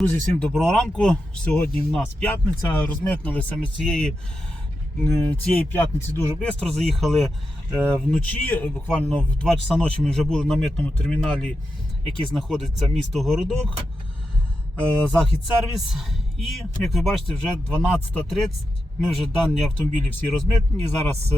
Друзі, всім доброго ранку. Сьогодні в нас п'ятниця. Розмитнилися ми цієї, е, цієї п'ятниці дуже швидко. Заїхали е, вночі. Буквально в 2 часа ночі ми вже були на митному терміналі, який знаходиться місто Городок, е, Захід сервіс. І як ви бачите, вже 12.30. Ми вже дані автомобілі всі розмитнені. Зараз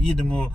їдемо,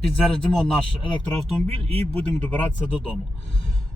підзарядимо наш електроавтомобіль і будемо добиратися додому.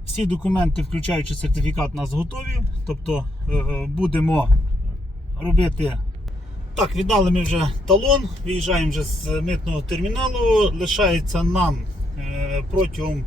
Всі документи, включаючи сертифікат, у нас готові. Тобто е, будемо робити. Так, віддали ми вже талон, виїжджаємо вже з митного терміналу. Лишається нам е, протягом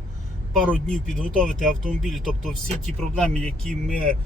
пару днів підготовити автомобіль. Тобто всі ті проблеми, які ми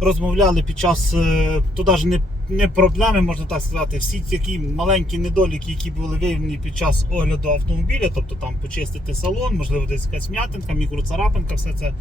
розмовляли під час, е, то навіть не, не проблеми, можна так сказати, всі такі маленькі недоліки, які були виявлені під час огляду автомобіля, тобто там почистити салон, можливо, десь якась м'ятинка, мікроцарапинка, все це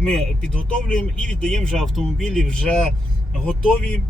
ми підготовлюємо і віддаємо вже автомобілі вже готові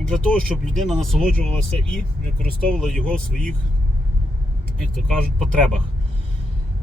для того, щоб людина насолоджувалася і використовувала його в своїх, як то кажуть, потребах.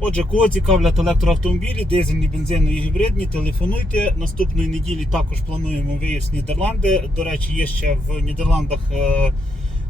Отже, кого цікавлять електроавтомобілі, дизельні, бензинові гібридні, телефонуйте. Наступної неділі також плануємо виїзд в Нідерланди. До речі, є ще в Нідерландах е,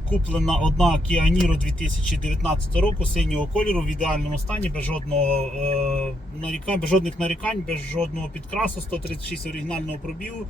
куплена одна Kia Niro 2019 року синього кольору в ідеальному стані, без жодного е, нарікань, без жодних нарікань, без жодного підкрасу, 136 оригінального пробігу.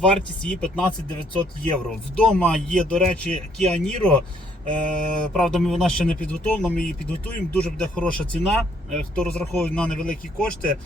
Вартість її 15 900 євро. Вдома є, до речі, Kia Niro. Е, Правда, ми вона ще не підготовлена, ми її підготуємо. Дуже буде хороша ціна. Е, Хто розраховує на невеликі кошти,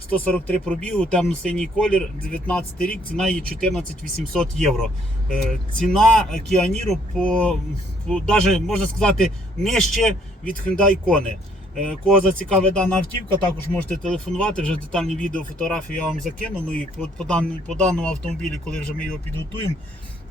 143 пробігу, темно-синій колір, 19 рік, ціна її 14 800 євро. Е, Ціна Kia Niro по, по даже, можна сказати, нижче від Hyundai Kona. Е, Кого зацікавить дана автівка, також можете телефонувати. Вже детальні відео, фотографії я вам закину. Ну і по, по, даному, по даному автомобілі, коли вже ми його підготуємо,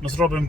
зробимо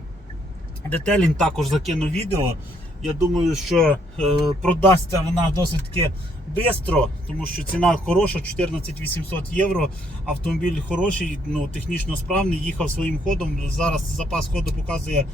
детелінг, також закину відео. Я думаю, що е, продасться вона досить таки швидко, тому що ціна хороша, 14 800 євро. Автомобіль хороший, ну, технічно справний, їхав своїм ходом. Зараз запас ходу показує,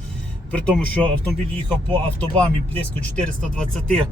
при тому, що автомобіль їхав по автобамі близько 420 е,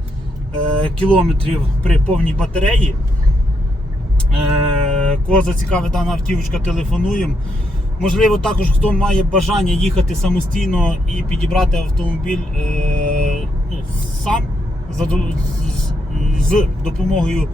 кілометрів при повній батареї. Е, Кого зацікавить дана автівочка, телефонуємо. Можливо, також хто має бажання їхати самостійно і підібрати автомобіль е, ну, сам з, з допомогою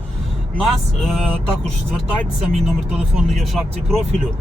нас. Е, також звертайтеся, мій номер телефону є в шапці профілю.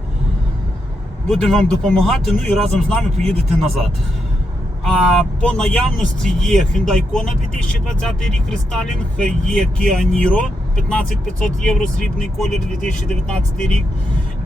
Будемо вам допомагати, ну і разом з нами поїдете назад. А по наявності є Hyundai Kona 2020 рік рестайлінг, є Kia Niro 15500 євро, срібний колір 2019 рік.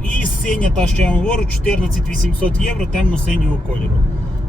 І синя, та що я вам говорю, 14800 євро темно-синього кольору.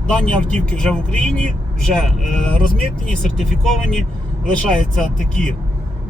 Дані автівки вже в Україні, вже е, розмитнені, сертифіковані. Лишаються такі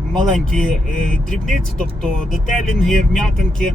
маленькі е, дрібниці, тобто детелінги, вм'ятинки,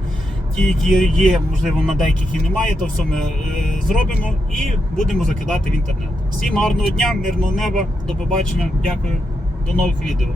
ті, які є, можливо, на деяких і немає, то все ми е, зробимо і будемо закидати в інтернет. Всім гарного дня, мирного неба, до побачення, дякую, до нових відео.